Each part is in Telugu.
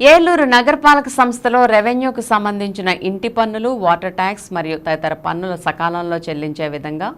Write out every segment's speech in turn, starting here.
ఏలూరు నగరపాలక సంస్థలో రెవెన్యూకు సంబంధించిన ఇంటి పన్నులు వాటర్ ట్యాక్స్ మరియు తదితర పన్నుల సకాలంలో చెల్లించే విధంగా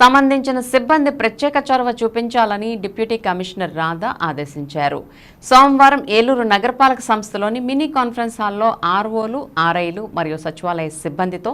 సంబంధించిన సిబ్బంది ప్రత్యేక చొరవ చూపించాలని డిప్యూటీ కమిషనర్ రాధా ఆదేశించారు. సోమవారం ఏలూరు నగరపాలక సంస్థలోని మినీ కాన్ఫరెన్స్ హాల్లో ఆర్ఓలు ఆర్ఐలు మరియు సచివాలయ సిబ్బందితో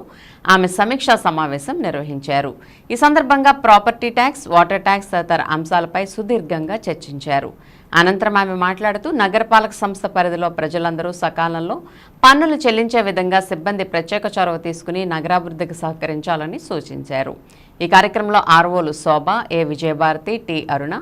ఆమె సమీక్షా సమావేశం నిర్వహించారు. ఈ సందర్భంగా ప్రాపర్టీ ట్యాక్స్ వాటర్ ట్యాక్స్ తదితర అంశాలపై సుదీర్ఘంగా చర్చించారు. అనంతరం ఆమె మాట్లాడుతూ నగరపాలక సంస్థ పరిధిలో ప్రజలందరూ సకాలంలో పన్నులు చెల్లించే విధంగా సిబ్బంది ప్రత్యేక చొరవ తీసుకుని నగరాభివృద్ధికి సహకరించాలని సూచించారు. ఈ కార్యక్రమంలో ఆర్ఓలు శోభ ఏ విజయభారతి టి అరుణ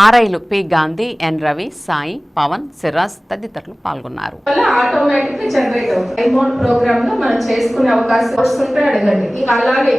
ఆర్ఐలు పి గాంధీ ఎన్ రవి సాయి పవన్ సిరాజ్ తదితరులు పాల్గొన్నారు. అలాగే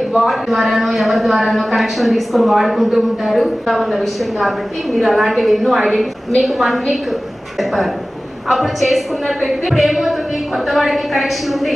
ద్వారానో ఎవరి ద్వారానో కనెక్షన్ తీసుకొని వాడుకుంటూ ఉంటారు. ఉన్న విషయం కాబట్టి మీరు అలాంటివి ఎన్నో మీకు వన్ వీక్ చెప్పారు. అప్పుడు చేసుకున్నట్టయితే ఇప్పుడు ఏమవుతుంది? కొత్త వాడికి కనెక్షన్ ఉంది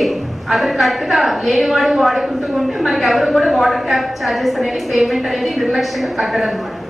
అతను కరెక్ట్గా లేనివాడు వాడుకుంటూ ఉంటే మనకి ఎవరు కూడా వాటర్ ట్యాప్ ఛార్జెస్ అనేది పేమెంట్ అనేది నిర్లక్ష్యంగా కట్టడం అనమాట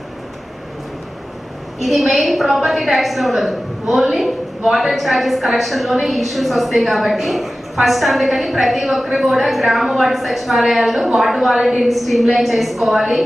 ఇది మెయిన్ ప్రాపర్టీ ట్యాక్స్లో ఉండదు. ఓన్లీ వాటర్ ఛార్జెస్ కలెక్షన్లోనే ఇష్యూస్ వస్తాయి కాబట్టి ఫస్ట్ అందుకని ప్రతి ఒక్కరు కూడా గ్రామ వార్డు సచివాలయాల్లో వార్డు వాలంటీర్ స్ట్రీమ్ లైన్ చేసుకోవాలి.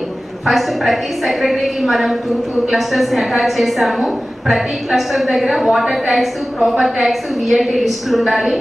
ఫస్ట్ ప్రతి సెక్రటరీకి మనం టూ టూ క్లస్టర్స్ అటాచ్ చేశాము. ప్రతి క్లస్టర్ దగ్గర water tax proper tax VLT లిస్టులు ఉండాలి.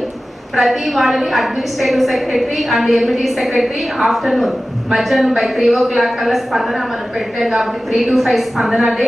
ప్రతి వాళ్ళని administrative secretary and MED secretary afternoon మధ్యాహ్నం బై త్రీ ఓ క్లాక్ కల్లా స్పందన మనం పెట్టాం కాబట్టి three to five Spandana day.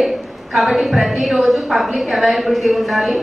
కాబట్టి ప్రతిరోజు పబ్లిక్ అవైలబిలిటీ ఉండాలి.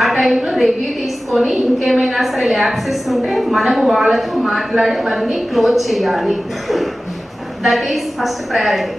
ఆ టైంలో రివ్యూ తీసుకొని ఇంకేమైనా సరే ల్యాబ్సెస్ ఉంటే మనము వాళ్ళతో మాట్లాడి అవన్నీ క్లోజ్ చేయాలి. That is first priority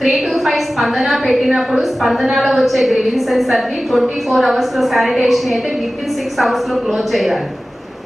three to five Spandana పెట్టినప్పుడు స్పందనలో వచ్చే గ్రీవెన్సెస్ అన్ని ట్వంటీ ఫోర్ అవర్స్లో శానిటేషన్ అయితే విత్ ఇన్ సిక్స్ అవర్స్లో క్లోజ్ చేయాలి.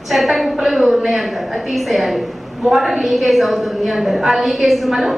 చెత్త కుప్పలు ఉన్నాయంటారు అది తీసేయాలి. వాటర్ లీకేజ్ అవుతుంది అంటారు. ఆ లీకేజ్ మనం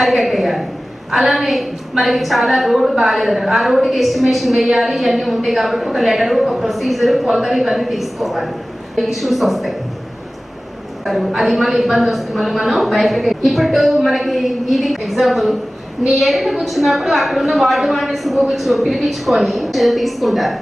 అరికట్టేయాలి. అలానే మనకి చాలా రోడ్డు బాగాలేదు ఆ రోడ్డుకి ఎస్టిమేషన్ వేయాలి ఇవన్నీ ఉంటాయి కాబట్టి ఒక లెటర్ ఒక ప్రొసీజర్ కొలతలు ఇవన్నీ తీసుకోవాలి. ఇష్యూస్ వస్తాయి. అది మళ్ళీ ఇబ్బంది వస్తుంది. మళ్ళీ మనం బయటకి ఇప్పుడు మనకి ఇది ఎగ్జాంపుల్ నీ ఏరియాకి కూర్చున్నప్పుడు అక్కడ ఉన్న వార్డు పిలిపించు పిలిపించుకొని తీసుకుంటారు.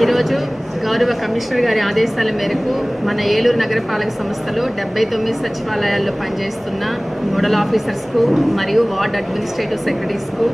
ఈరోజు గౌరవ కమిషనర్ గారి ఆదేశాల మేరకు మన ఏలూరు నగరపాలక సంస్థలో డెబ్బై తొమ్మిది సచివాలయాల్లో పనిచేస్తున్న నోడల్ ఆఫీసర్స్కు మరియు వార్డ్ అడ్మినిస్ట్రేటివ్ సెక్రటరీస్కు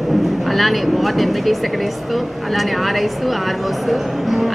అలానే వార్డ్ ఎంపీటీ సెక్రటరీస్తో అలానే ఆర్ఐస్ ఆర్ఓస్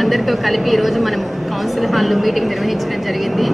అందరితో కలిపి ఈరోజు మనం కౌన్సిల్ హాల్లో మీటింగ్ నిర్వహించడం జరిగింది.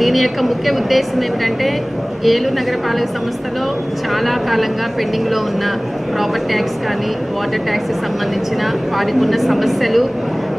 దీని యొక్క ముఖ్య ఉద్దేశం ఏమిటంటే ఏలూరు నగరపాలక సంస్థలో చాలా కాలంగా పెండింగ్లో ఉన్న ప్రాపర్టీ ట్యాక్స్ కానీ వాటర్ ట్యాక్స్కి సంబంధించిన వారికి ఉన్న సమస్యలు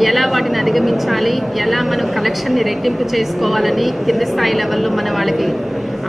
ఎలా వాటిని అధిగమించాలి ఎలా మనం కలెక్షన్ని రెట్టింపు చేసుకోవాలని కింది స్థాయి లెవెల్లో మన వాళ్ళకి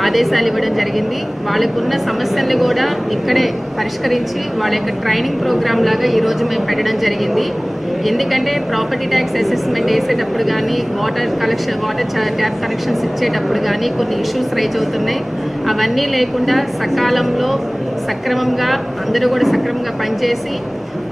ఆదేశాలు ఇవ్వడం జరిగింది. వాళ్ళకున్న సమస్యల్ని కూడా ఇక్కడే పరిష్కరించి వాళ్ళ యొక్క ట్రైనింగ్ ప్రోగ్రామ్ లాగా ఈరోజు మేము పెట్టడం జరిగింది. ఎందుకంటే ప్రాపర్టీ ట్యాక్స్ అసెస్మెంట్ వేసేటప్పుడు కానీ water collection water tap connections ఇచ్చేటప్పుడు కానీ కొన్ని ఇష్యూస్ రైజ్ అవుతున్నాయి. అవన్నీ లేకుండా సకాలంలో సక్రమంగా అందరూ కూడా సక్రమంగా పనిచేసి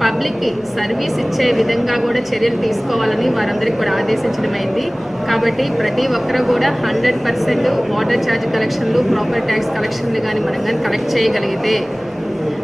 పబ్లిక్కి సర్వీస్ ఇచ్చే విధంగా కూడా చర్యలు తీసుకోవాలని వారందరికీ కూడా ఆదేశించడం అయింది కాబట్టి ప్రతి ఒక్కరు కూడా హండ్రెడ్ పర్సెంట్ వాటర్ ఛార్జ్ కలెక్షన్లు ప్రాపర్ ట్యాక్స్ కలెక్షన్లు కానీ మనం కానీ కలెక్ట్ చేయగలిగితే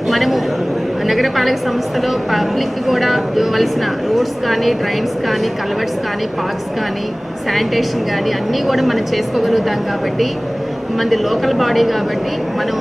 మనము నగరపాలక సంస్థలో పబ్లిక్ కూడా ఇవ్వవలసిన రోడ్స్ కానీ డ్రైన్స్ కానీ కల్వర్ట్స్ కానీ పార్క్స్ కానీ శానిటేషన్ కానీ అన్నీ కూడా మనం చేసుకోగలుగుతాం కాబట్టి మనది లోకల్ బాడీ కాబట్టి మనం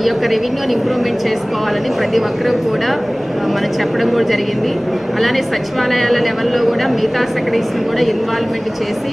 ఈ యొక్క రెవెన్యూని ఇంప్రూవ్మెంట్ చేసుకోవాలని ప్రతి ఒక్కరూ కూడా మనం చెప్పడం కూడా జరిగింది. అలానే సచివాలయాల లెవెల్లో కూడా మిగతా సెక్రటరీస్ని కూడా ఇన్వాల్వ్మెంట్ చేసి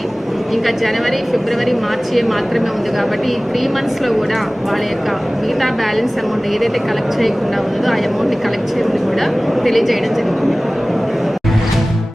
ఇంకా జనవరి ఫిబ్రవరి మార్చి మాత్రమే ఉంది కాబట్టి ఈ త్రీ మంత్స్లో కూడా వాళ్ళ యొక్క మిగతా బ్యాలెన్స్ అమౌంట్ ఏదైతే కలెక్ట్ చేయకుండా ఉన్నదో ఆ అమౌంట్ని కలెక్ట్ చేయమని కూడా తెలియజేయడం జరిగింది.